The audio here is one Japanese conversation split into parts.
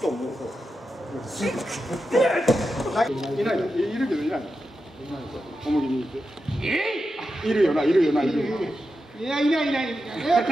と思ういないいるけどい。ない。小麦にいてい。るよない。るよない。るよいやい。ない。いない。いやいな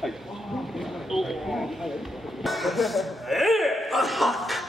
はい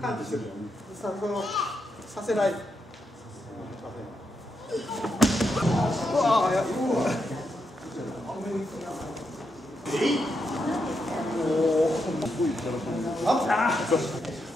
感知してるよさそのさせない。うわあやうわ。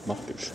待ってるし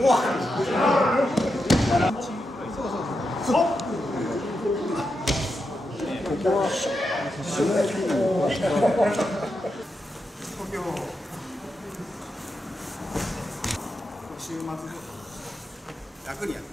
週末楽にやる